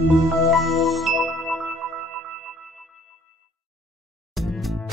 Música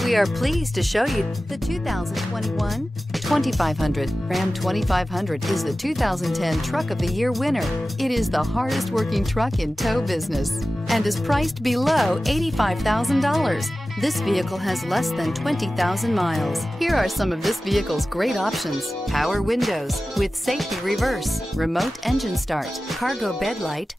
We are pleased to show you the 2021 2500. Ram 2500 is the 2010 Truck of the Year winner. It is the hardest working truck in tow business and is priced below $85,000. This vehicle has less than 20,000 miles. Here are some of this vehicle's great options. Power windows with safety reverse, remote engine start, cargo bed light,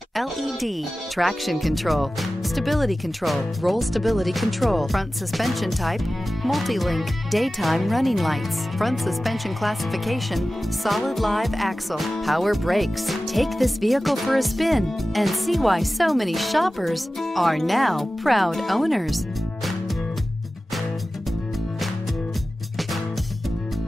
LED, traction control, stability control, roll stability control, front suspension type, multi-link, daytime running lights, front suspension classification, solid live axle, power brakes. Take this vehicle for a spin and see why so many shoppers are now proud owners.